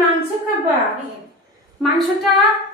মাংস খাবা? মাংসটা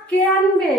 কে আনবে?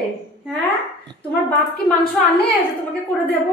হ্যাঁ? তোমার বাপ কি মাংস আনে যে তোমাকে করে দেব?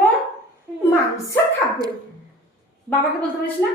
মাংস খাবে। বাবাকে বলতে পারিস না?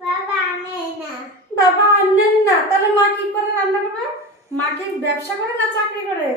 বাবা আনে না। বাবা আনেন না। তাহলে মা কি করে রান্না করবে? মা কি ব্যবসা করে না চাকরি করে?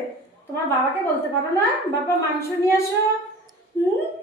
তোমার বাবাকে বলতে পারো না? বাবা মাংস নিয়ে আসো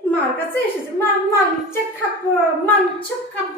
মার কাছে এসেছে। মা মাংস খাব মাংস খাব।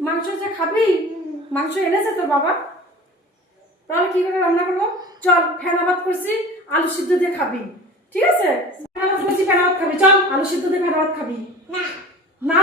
মাংস যে খাবি? মাংস এনেছে তোর বাবা? তাহলে কি করে রান্না করব? চল ফেনা আবাদ করছি আলু সিদ্ধ দিয়ে খাবি। ঠিক আছে? করছি ফেনা ভাত খাবি। চল আলু সিদ্ধ দিয়ে ফেনা ভাত খাবি। না।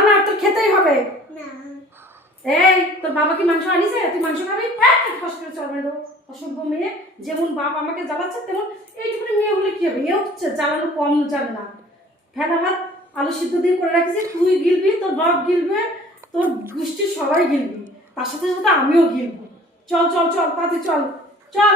না তোর খেতেই হবে। এই তোর বাবা কি মাংস আনিছে? তুই মাংস খাবি? হ্যাঁ ফস করে চল মেয়ে অসভ্য মেয়ে যেমন বাপ আমাকে জ্বালাচ্ছে তেমন এইটুকুনি মেয়ে হলে কি হবে? এও হচ্ছে জ্বালানো কম যাবে না। ফেনা ভাত আলু সিদ্ধ দিয়ে করে রাখিছি তুই গিলবি তোর বাপ গিলবে তোর গোষ্ঠীর সবাই গিলবি। তার সাথে সাথে আমিও গিলবো। চল চল চল তাতে চল চল।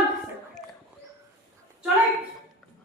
চলে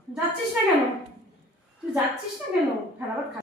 যাচ্ছিস না কেন? তুই যাচ্ছিস না কেন? ভাত খা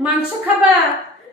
মাংস খাবা?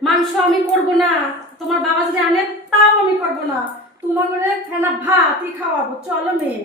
মাংস আমি করব না তোমার বাবা যদি আনে তাও আমি করব না তোমার মানে ফেনা ভাতই খাওয়াবো চলো মেয়ে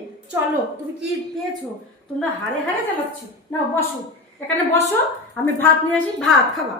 চলো তুমি কি পেয়েছ তোমরা হারে হারে চালাচ্ছ না বসো। এখানে বসো আমি ভাত নিয়ে আসি ভাত খাবা।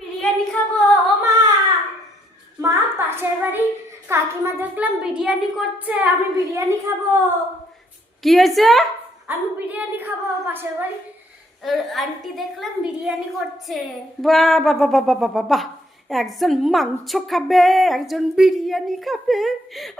বিরিয়ানি খাব মা। মা পাশের বাড়ি কাকিমা দেখলাম বিরিয়ানি করছে আমি বিরিয়ানি খাব। কি হয়েছে? আমি বিরিয়ানি খাব পাশের বাড়ি আন্টি দেখলাম বিরিয়ানি করছে। বাহ বাহ বাহ বাহ বাহ বাহ। একজন মাংস খাবে একজন বিরিয়ানি খাবে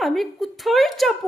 আমি কোথায় যাব?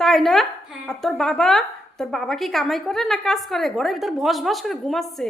তাই না? হ্যাঁ। আর তোর বাবা? তোর বাবা কি কামাই করে না কাজ করে? ঘরের ভিতর ভস ভস করে ঘুমাচ্ছে।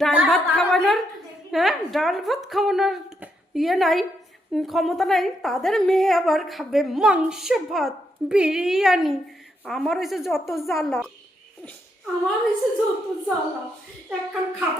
ডাল ভাত খাওয়ানোর হ্যাঁ ডাল ভাত খাওয়ানোর ইয়ে নাই ক্ষমতা নাই। তাদের মেয়ে আবার খাবে মাংস ভাত বিরিয়ানি। আমার হয়েছে যত জ্বালা। আমার হয়েছে যত জ্বালা।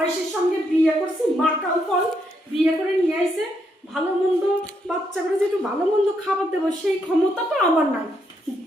খাটাইশের সঙ্গে বিয়ে করছি মাকাল ফল বিয়ে করে নিয়ে আইছে। ভালো মন্দ বাচ্চা করে যে একটু ভালো মন্দ খাবার দেবো, সেই ক্ষমতাটা আমার নাই।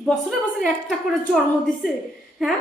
বছরে বছরে একটা করে জন্ম দিছে হ্যাঁ?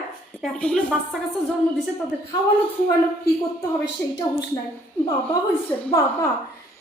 এতগুলো বাচ্চা কাচ্চা জন্ম দিছে, তাদের খাওয়ানো খুয়ানো কি করতে হবে সেইটা হুঁশ নাই। বাবা হয়েছে বাবা।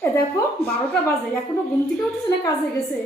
এ দেখো, বারোটা বাজে, এখনও ঘুম থেকে উঠেছে না কাজে গেছে?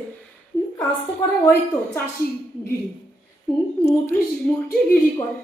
কাজ তো করে ওই তো, চাষি গিরি। মুটি গিরি করে।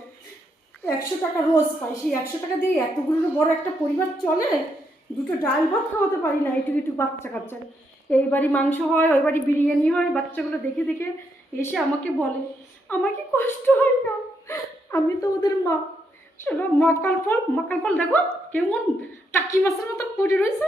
একশো টাকা রোজ পাই সেই একশো টাকা দিয়ে এতগুলো বড় একটা পরিবার চলে, দুটো ডাল ভাত খাওয়াতে পারি না, এইটুকু একটু বাচ্চা কাচ্চা। এই বাড়ি মাংস হয়, ওই বাড়ি বিরিয়ানি হয়, বাচ্চাগুলো দেখে দেখে এসে আমাকে বলে আমাকে কষ্ট হয় না? আমি তো ওদের মা। সেটা মাকাল ফল মাকাল ফল দেখো, কেমন টাকি মাছের মতো পড়ে রয়েছে।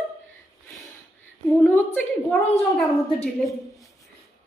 মনে হচ্ছে কি গরম জল তার মধ্যে ঢেলে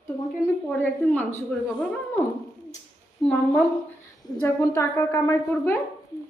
তোমাকে আমি পরে একদিন মাংস করে খাব মাম্মা মাম্মা যখন টাকা কামাই করবে,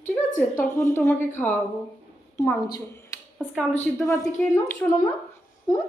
ঠিক আছে, তখন তোমাকে খাওয়াবো মাংস। আজকে আলু সিদ্ধ ভাতি খেয়ে নাও, শোনো মা। হুম?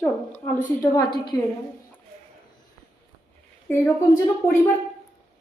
চলো, আলু সিদ্ধ ভাতি খেয়ে নাও। এইরকম যেন পরিবার,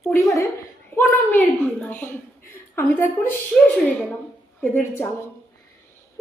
পরিবারে কোনো মেয়ের বিয়ে না হয়। আমি তো করে শেষ হয়ে গেলাম এদের জ্বালা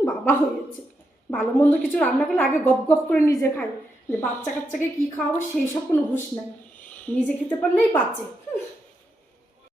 বাবা হয়েছে। ভালো মন্দ কিছু রান্না করলে আগে গপ গপ করে নিজে খাই যে বাচ্চা কাচ্চাকে কী খাওয়াবো, সেই সব কোনো হুঁশ নাই। নিজে খেতে পারলেই বাঁচে।